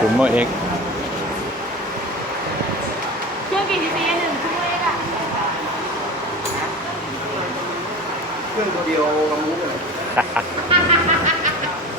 ซูโม่เอ็กเครื่องกี่ซีซีหนึ่งชั่วโมงอะเครื่องตัวเดียวกับมุ้งเลย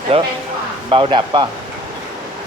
แล้วเบาดับป่ะ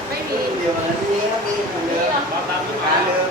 ไม่มีเดียวกันนั้นมีครับมีเหมือนเดิมกาดิม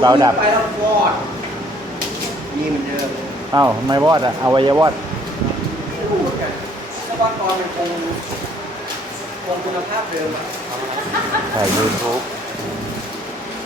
เบาดับไปแล้ววอดมีเหมือนเดิมอ้าทำไมวอดอะอวัยวอดไม่รู้เหมือนกันแต่ว่ากรมันคง คงคุณภาพเดิมอะถ่าย YouTube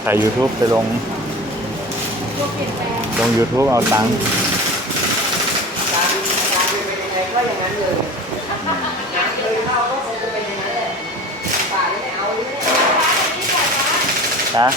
ถ่าย YouTube ไปลง ตัวเปลี่ยนแปลงลง YouTube เอาตังค์การการเป็นยังไงก็อย่างนั้นเลยงานเคยเข้าก็คงจะเป็นอย่างนั้นแหละป่าไม่เอาไม่เอานะ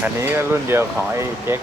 คันนี้ก็รุ่นเดียวของไอ้เจ๊ก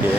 เดี๋ยว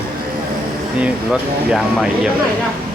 นี่รถยางใหม่เอี่ยมเลยหึ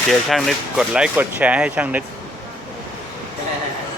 เชียร์ช่างนึกกดไลค์กดแชร์ให้ช่างนึก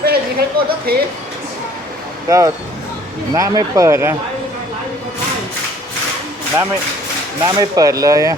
ไม่เห็นมีใครกดสักทีก็น้าไม่เปิดนะน้าไม่น้าไม่เปิดเลยอะ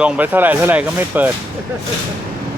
ส่งไปเท่าไหร่เท่าไหร่ก็ไม่เปิด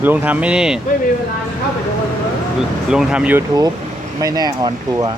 ลุงทำไม่นี่ ไม่มีเวลาเข้าไปดูเลยลุงทำ YouTube ไม่แน่ออนทัวร์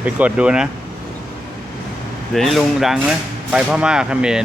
ไปกดดูนะ เดี๋ยวนี้ลุงดังนะ ไปพม่าเขมร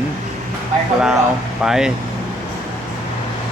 ไปเขาลาวไป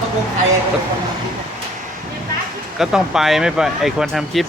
ต้องวงไทยอะเป็นคนทำคลิปก็ต้องไปไม่ไปไอคนทำคลิป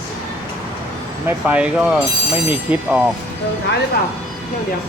ไม่ไปก็ไม่มีคลิปออกเออท้ายหรือเปล่าเที่ยวเดียว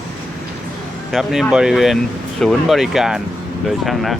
ครับนี่บริเวณศูนย์บริการโดยช่างนะ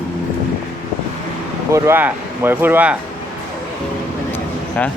พูดว่าหมวยพูดว่าฮะ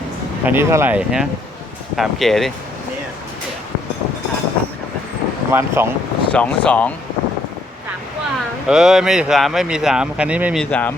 คันนี้เท่าไหร่ฮะถามเก๋ดิ เนี่ยประมาณสองสองสองสามกว่าเอ้ยไม่สามไม่มีสามคันนี้ไม่มีสาม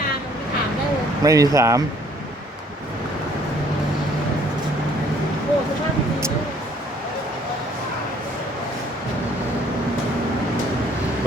งานถามได้เลยไม่มีสามโอ้สภาพดี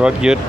รถยึด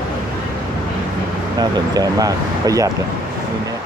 น่าสนใจมากประหยัดเลยรุ่นเนี้ย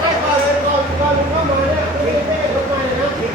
ไล่ก่อนเลยก่อนก่อนเข้ามาเนี่ยมีเต้รถไฟ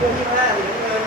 นะมีคนที่ห้าหรือเงิน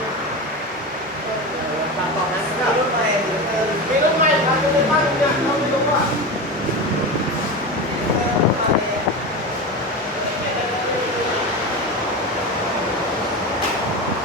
ตามต่อนนั้นรถไฟหรือเงินมีรถไฟทำเป็นบ้านเนี่ยเราไม่รู้ว่า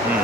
อืม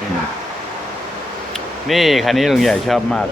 อืมนี่คันนี้ลุงใหญ่ชอบมาก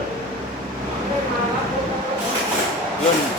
รุ่น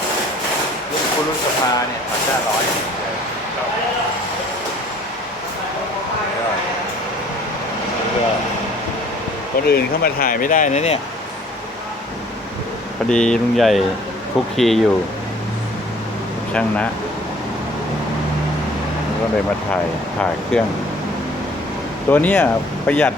รุ่นคุรุสภาเนี่ยพันห้าร้อยชอบก็คนอื่นเข้ามาถ่ายไม่ได้นะเนี่ย พอดีลุงใหญ่คุกคีอยู่ ช่างนะ ก็เลยมาถ่ายถ่ายเครื่อง ตัวเนี้ยประหยัด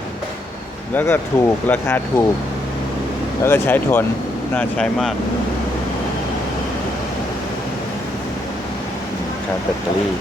แล้วก็ถูกราคาถูก แล้วก็ใช้ทนน่าใช้มาก ชาร์จแบตเตอรี่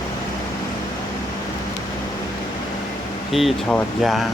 ที่ถอดยาง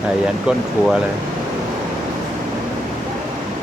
ใส่ยันก้นครัวเลย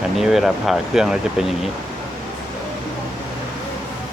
อันนี้เวลาผ่าเครื่องแล้วจะเป็นอย่างนี้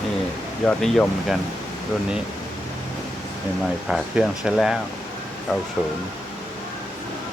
นี่ยอดนิยมกัน รุ่นนี้ใหม่ๆผ่าเครื่องซะแล้วเก้าศูนย์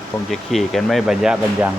คงจะขี่กันไม่บรรยะบรรยัง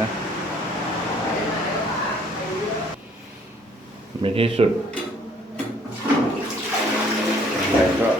นะ ในที่สุดอะไรก็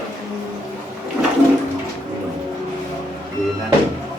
ดีนะ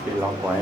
ที่ล็อกไว้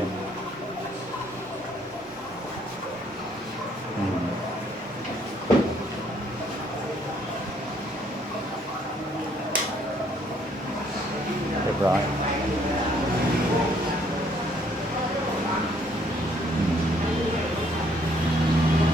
เรียบร้อย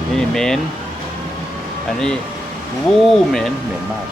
นี่เมน อันนี้วู้เหม็นเหม็นมาก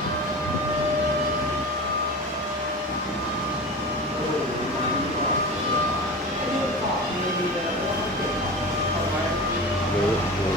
หรือหรือ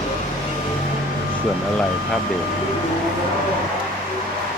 ส่วนอะไรภาพเด็ก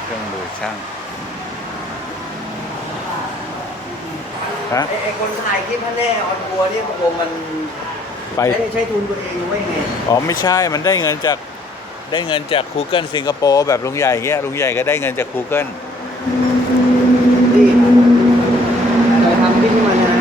เครื่องมือช่างฮะไอ้ไอ้คนถ่ายคลิปท่านแน่ออนทัวร์เนี่ยตกลงมันไป ใช้ใช้ทุนตัวเองไว้ไง อ๋อ ไม่ใช่มันได้เงินจาก ได้เงินจาก Google สิงคโปร์แบบลุงใหญ่เงี้ยลุงใหญ่ก็ได้เงินจาก Google ที่เราทำที่ที่มันนะ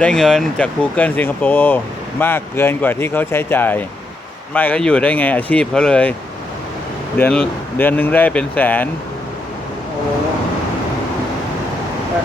ได้เงินจาก Google สิงคโปร์มากเกินกว่าที่เขาใช้จ่าย ไม่เขาอยู่ได้ไงอาชีพเขาเลย เดือนเดือนหนึ่งได้เป็นแสนโอ้แต่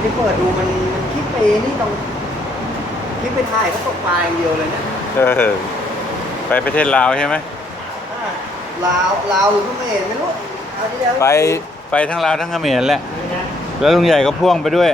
ที่เปิดดูมันมันคิดไปนี่ต้องคิดไปถ่ายเขาตกปลาอย่างเดียวเลยเนี่ยเออไปประเทศลาวใช่ไหม ลาวลาวหรือเขมรไม่รู้เอาที่แล้วไปไปทั้งลาวทั้งเขมรแหละแล้วลุงใหญ่ก็พ่วงไปด้วย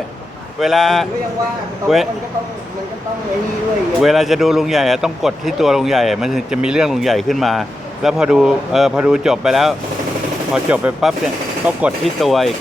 เวลาก็ยังว่าแต่เว้ว่ามันก็ต้องมันก็ต้องไอ้นี่ด้วยเวลาจะดูลุงใหญ่อะต้องกดที่ตัวลุงใหญ่ มันถึงจะมีเรื่องลุงใหญ่ขึ้นมา แล้วพอดูเออพอดูจบไปแล้ว พอจบไปปั๊บเนี่ยก็กดที่ตัวอีก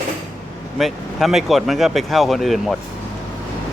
ไม่ถ้าไม่กดมันก็ไปเข้าคนอื่นหมด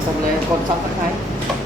ผมเลยกดซับสไครต์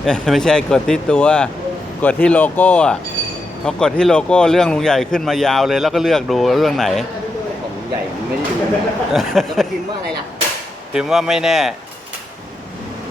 เอ้ยไม่ใช่กดที่ตัว กดที่โลโก้อะ พอกดที่โลโก้เรื่องลุงใหญ่ขึ้นมายาวเลย แล้วก็เลือกดูเรื่องไหน ของใหญ่มันไม่ได้ดูแล้วไปพิมพ์ว่าอะไรล่ะ พิมพ์ว่าไม่แน่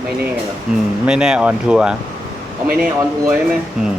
ไม่แน่หรอกอืม ไม่แน่ออนทัวร์เอาไม่แน่ออนทัวร์ใช่ไหมอืม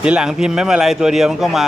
ทีหลังพิมพ์ไม่มาไรตัวเดียวมันก็มา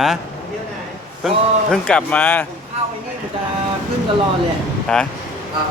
ฮะเพิ่งเพิ่งกลับมาเข้าไอ้นี่มันจะขึ้นตลอดเลยฮะอ่า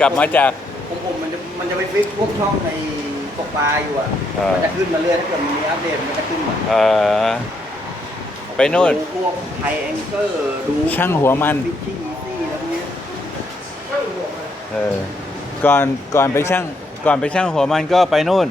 กลับมาจาก ผมผมมันจะมันจะไปฟิกพวกช่องใน ตกปลาอยู่อะเออ มันจะขึ้นมาเรื่อยถ้าเกิดมันมีอัปเดตมันจะขึ้นมาเออ ไปโน่น ดูพวกไทยแองเกอร์ดูช่างหัวมัน ฟิชชิ่งอีซี่แล้วพวกเนี้ยเออ ก่อนก่อนไปช่างก่อนไปช่างหัวมันก็ไปนู่น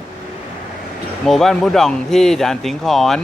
หมู่บ้านมุดองที่ด่านสิงขอน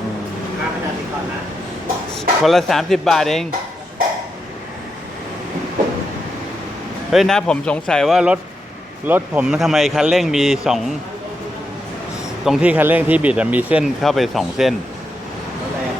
อืมค่าพนันติดก่อนนะคนละสามสิบบาทเอง เฮ้ยนะผมสงสัยว่ารถ รถผมทำไมคันเร่งมีสองตรงที่คันเร่งที่บิดอะมีเส้นเข้าไปสองเส้นอะไรอะ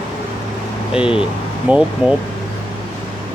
ไอ้มูฟมูฟ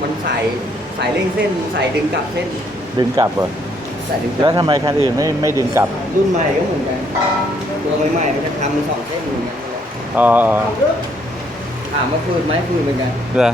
มันสายสายเร่งเส้นสายดึงกลับเส้น ดึงกลับเหรอสายดึงกแล้ลัวทำไมคันอื่นไม่ไม่ดึงกลับ รุ่นใหม่ก็เหมือนกันตัวใหม่ๆมันจะทำมันสองเส้นอย่างเงี้ยอ๋อถามว่าฟืนไหมฟืนเหมือนกันเหรอ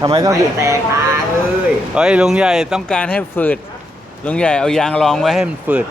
ทำไมต้องดึไม่งแตกตาเลยเอ้ยลุงใหญ่ต้องการให้ฝืด ลุงใหญ่เอายางรองไว้ให้มันฝืด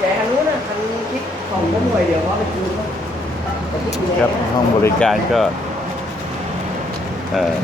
แกคันนู้นน่ะคันคิดของก็หน่วยเดียวเพราะเป็นคืนครับห้องบริการก็เอ่อ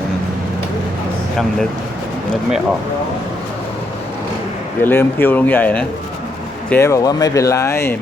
ช่างนึกนึกไม่ออก อย่าลืมคิวลุงใหญ่นะ เจ๊บอกว่าไม่เป็นไร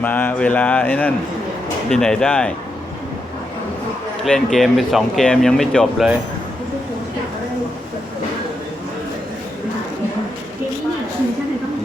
มาเวลาไอ้นั่นที่ไหนได้ เล่นเกมเป็นสองเกมยังไม่จบเลย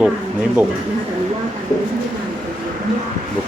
บุกนี่บุก บุก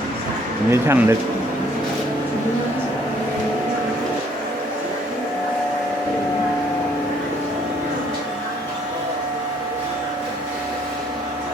นี่ช่างนึก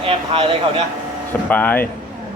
แอบถ่ายอะไรเขาเนี่ยสปาย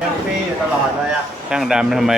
แอบฟี่ตลอดเลยอะช่างดำทำไม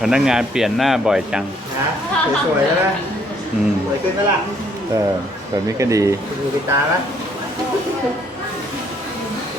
พนักงานเปลี่ยนหน้าบ่อยจังนะสวยๆใช่ไหมอืมสวยขึ้นแล้วล่ะเออแบบนี้ก็ดีดูปิดตาไหมเ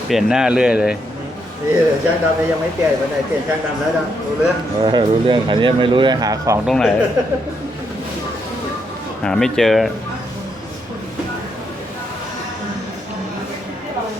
ปลี่ยนหน้าเรื่อยเลยนี่เหลือช่างดำยังไม่เปลี่ยนวันไหนเปลี่ยนช่างดำแล้วนะรู้เรื่องเออรู้เรื่องคันนี้ไม่รู้จะหาของตรงไหน หาไม่เจอ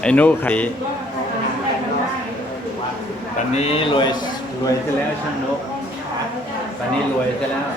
ไอ้นุขายตอนนี้รวยรวยซะแล้วช่างนุตอนนี้รวยซะแล้ว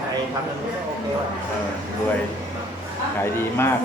ใครทำอย่างนี้ก็โอเคว่ะเออรวยขายดีมาก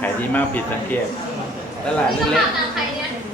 ขายดีมากผิดสังเกต ตลาดเล็กๆ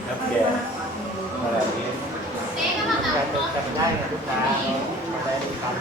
ครับแกตลาดนี้แต่แต่มันได้ไงลูกค้าได้ทำ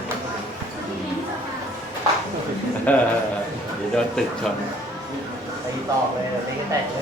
เออเดี๋ยวโดนตึกชนตีตอกเลยตีแตกเลย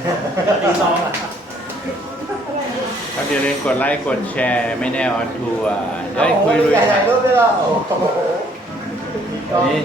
ตีซองอะครับอย่าลืมกดไลค์กดแชร์ไม่แน่ออนทัวร์ได้คุยลุยถ่ายรูปด้วยเหรอโอ้โหวันนี้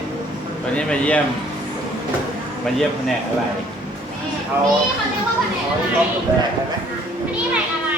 วันนี้มาเยี่ยม มาเยี่ยมแผนกอะไรเอานี่เขา เรียกว่าแผนกเอาอะไรที่ต้องแตกไหมนี่แผนกอะไร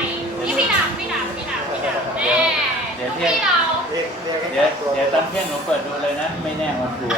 นี่พี่ดาบพี่ดาบพี่ดาบพี่ดาบแน่เดี๋ยวเที่ยง พี่เราเรียกเรียกให้เดี๋ยวตัวเดี๋ยวตอนเที่ยงหนูเปิดดูเลยนะ ไม่แน่ออนทัว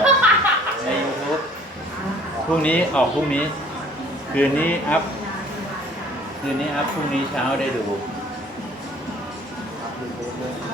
ใน YouTube พรุ่งนี้ออกพรุ่งนี้ คืนนี้อัพ คืนนี้อัพพรุ่งนี้เช้าได้ดู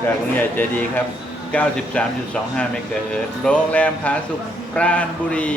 จากลุงใหญ่ใจดีครับ 93.25 เมกะเฮิรตซ์โรงแรมผาสุกปราณบุรี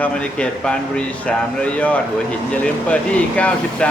เข้ามาในเขตปานบุรี3ระยอดหัวหินอย่าลืมเปิดที่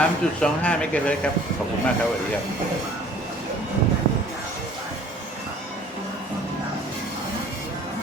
93.25 เมกะเฮิรตซ์ครับ ขอบคุณมากครับสวัสดีครับ